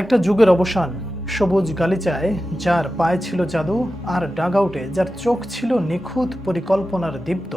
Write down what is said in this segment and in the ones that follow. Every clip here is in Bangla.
একটা যুগের অবসান। সবুজ গালিচায় যার পায়ে ছিল জাদু আর ডাগআউটে যার চোখ ছিল নিখুঁত পরিকল্পনার দীপ্ত,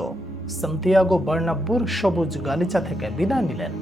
সান্তিয়াগো বার্নাব্বুর সবুজ গালিচা থেকে বিদায় নিলেন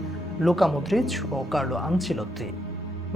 লুকা মদ্রিচ ও কার্লো আনচিলত্তি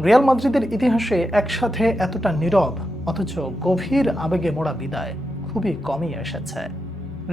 রিয়াল মাদ্রিদের ইতিহাসে একসাথে এতটা নীরব, অথচ গভীর আবেগে মোড়া বিদায় খুবই কমই এসেছে।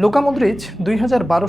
লুকা মদ্রিচ দুই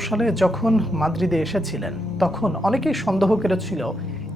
সালে যখন মাদ্রিদে এসেছিলেন, তখন অনেকেই সন্দেহ করেছিল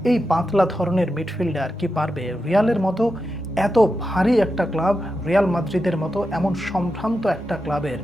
এই পাতলা ধরনের মিডফিল্ডার কি পারবে? রিয়ালের মতো এত ভারী একটা ক্লাব, রিয়াল মাদ্রিদের মতো এমন সম্ভ্রান্ত একটা ক্লাবের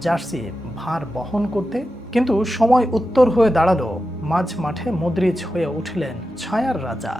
জার্সি ভার বহন করতে কিন্তু সময় উত্তর হয়ে দাঁড়াল। মাঝ মাঠে মদ্রিচ হয়ে উঠলেন ছায়ার রাজা।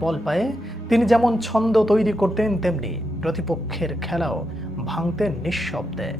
বল পায়ে তিনি যেমন ছন্দ তৈরি করতেন, তেমনি প্রতিপক্ষের খেলাও ভাঙতেন নিঃশব্দে।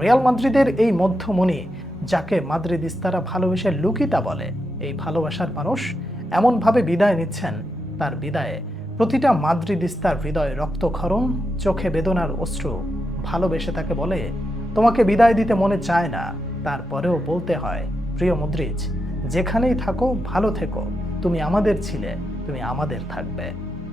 রিয়াল মাদ্রিদের এই মধ্যমণি, যাকে মাদ্রিদিস্তারা ভালোবেসে লুকিতা বলে, এই ভালোবাসার মানুষ এমনভাবে বিদায় নিচ্ছেন, তার বিদায়ে প্রতিটা মাদ্রিদিস্তার হৃদয়ে রক্তক্ষরণ, চোখে বেদনার অশ্রু, ভালোবেসে তাকে বলে, তোমাকে বিদায় দিতে মনে চায় না। তারপরেও বলতে হয়, প্রিয় মদ্রিজ, যেখানেই থাকো, ভালো থেকো। তুমি আমাদের ছিলে, তুমি আমাদের থাকবে।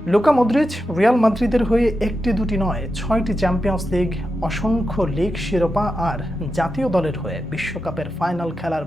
লুকা মদ্রিচ রিয়াল মাদ্রিদের হয়ে একটি দুটি নয়, ছয়টি চ্যাম্পিয়ন্স লিগ, অসংখ্য লিগ শিরোপা আর জাতীয় দলের হয়ে বিশ্বকাপের ফাইনাল খেলার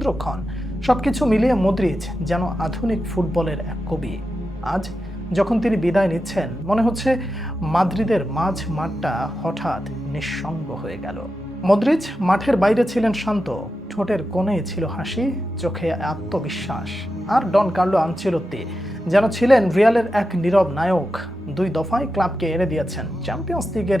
মাহেন্দ্রক্ষণ সবকিছু মিলিয়ে মদ্রিজ যেন আধুনিক ফুটবলের এক কবি। আজ যখন তিনি বিদায় নিচ্ছেন, মনে হচ্ছে মাদ্রিদের মাঝ মাঠটা হঠাৎ নিঃসঙ্গ হয়ে গেল। মদ্রিজ মাঠের বাইরে ছিলেন শান্ত, ঠোঁটের কোণে ছিল হাসি, চোখে আত্মবিশ্বাস। আর ডন কার্লো আনচেলত্তি যেন ছিলেন রিয়ালের এক নীরব নায়ক। দুই দফায় ক্লাবকে এনে দিয়েছেন চ্যাম্পিয়ন্স লিগের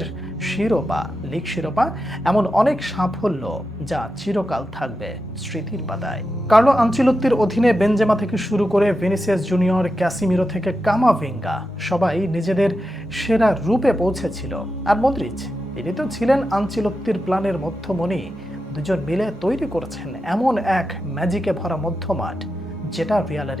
শিরোপা, লিগ শিরোপা, এমন অনেক সাফল্য যা চিরকাল থাকবে স্মৃতির পাতায়। কার্লো আনচিলত্তির অধীনে বেনজেমা থেকে শুরু করে ভেনিসিয়াস জুনিয়র ক্যাসিমিরো থেকে কামাভিঙ্গা সবাই নিজেদের সেরা রূপে পৌঁছেছিল। আর মদ্রিচ তিনি তো ছিলেন আনচিলত্তির প্ল্যানের মধ্যমণি। দুজন মিলে তৈরি করেছেন এমন এক ম্যাজিকে ভরা মধ্যমাঠ, যেটা রিয়ালের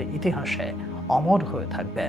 ইতিহাসে অমর হয়ে থাকবে।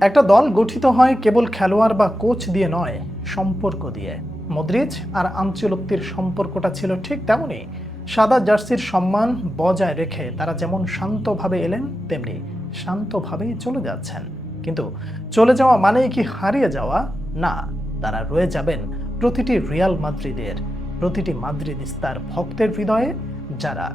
একটা দল গঠিত হয় কেবল খেলোয়াড় বা কোচ দিয়ে নয়, সম্পর্ক দিয়ে। মদ্রিজ আর আঞ্চলত্তির সম্পর্কটা ছিল ঠিক তেমনই। সাদা জার্সির সম্মান বজায় রেখে তারা যেমন শান্তভাবে এলেন, তেমনি শান্তভাবেই চলে যাচ্ছেন। কিন্তু চলে যাওয়া মানেই কি হারিয়ে যাওয়া? না, তারা রয়ে যাবেন প্রতিটি রিয়াল মাদ্রিদের, প্রতিটি মাদ্রিদিস্তার ভক্তের হৃদয়ে, যারা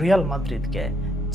রিয়াল মাদ্রিদকে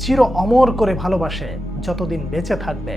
চির অমর করে ভালোবাসে, যতদিন বেঁচে থাকবে,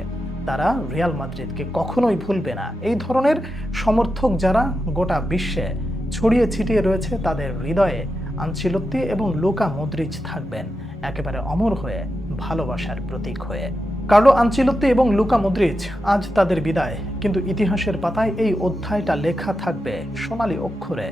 তারা রিয়াল মাদ্রিদকে কখনোই ভুলবে না। এই ধরনের সমর্থক যারা গোটা বিশ্বে ছড়িয়ে ছিটিয়ে রয়েছে, তাদের হৃদয়ে আনচিলত্তি এবং লোকা মদ্রিজ থাকবেন, একেবারে অমর হয়ে, ভালোবাসার প্রতীক হয়ে। কার্লো আনচিলত্তি এবং লুকা মদ্রিজ আজ তাদের বিদায়, কিন্তু ইতিহাসের পাতায় এই অধ্যায়টা লেখা থাকবে সোনালী অক্ষরে।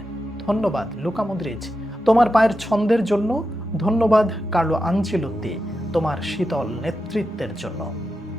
ধন্যবাদ, লুকা মদ্রিজ তোমার পায়ের ছন্দের জন্য ধন্যবাদ, কার্লো আনচিলত্তি তোমার শীতল নেতৃত্বের জন্য।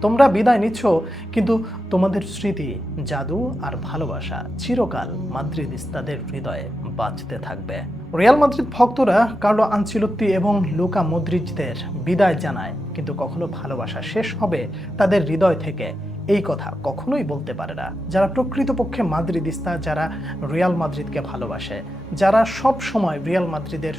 তোমরা বিদায় নিচ্ছ, কিন্তু তোমাদের স্মৃতি, জাদু আর ভালোবাসা চিরকাল মাদ্রিদিস্তাদের হৃদয়ে বাঁচতে থাকবে। রিয়াল মাদ্রিদ ভক্তরা কার্লো আনচিলত্তি এবং লুকা মদ্রিজদের বিদায় জানায়, কিন্তু কখনো ভালোবাসা শেষ হবে তাদের হৃদয় থেকে। এই কথা কখনোই বলতে পারে না। যারা প্রকৃতপক্ষে মাদ্রিদিস্তা, যারা রিয়াল মাদ্রিদকে ভালোবাসে, যারা সব সময় রিয়াল মাদ্রিদের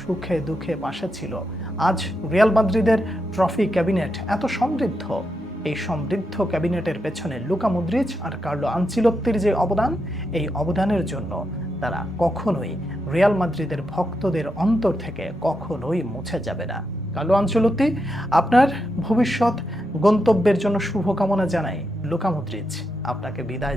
সুখে দুঃখে পাশে ছিল আজ রিয়াল মাদ্রিদের ট্রফি ক্যাবিনেট এত সমৃদ্ধ। এই সমৃদ্ধ ক্যাবিনেটের পেছনে লুকা মুদ্রিচ আর কার্লো আনচিলত্তির যে অবদান, এই অবদানের জন্য তারা কখনোই রিয়াল মাদ্রিদের ভক্তদের অন্তর থেকে কখনোই মুছে যাবে না। কার্লো আনচলত্তি আপনার ভবিষ্যৎ গন্তব্যের জন্য শুভকামনা জানাই। লুকা মুদ্রিচ, আপনাকে বিদায়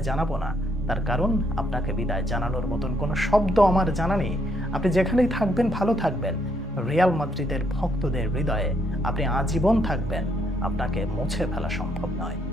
জানাব না। তার কারণ, আপনাকে বিদায় জানানোর মতন কোনো শব্দ আমার জানা নেই। আপনি যেখানেই থাকবেন, ভালো থাকবেন। রিয়াল মাদ্রিদের ভক্তদের হৃদয়ে আপনি আজীবন থাকবেন। আপনাকে মুছে ফেলা সম্ভব নয়।